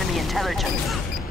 enemy intelligence.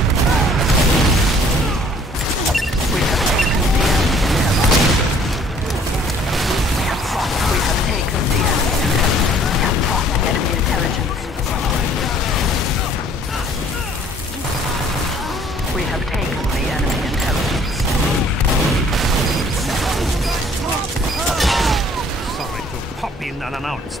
announced.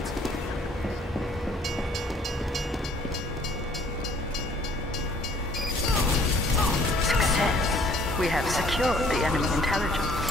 Success. We have secured the enemy intelligence.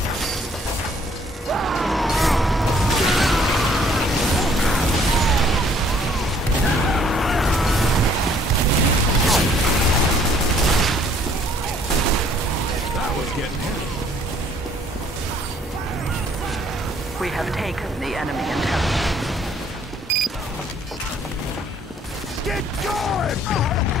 Going!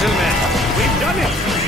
gentlemen, we've done it!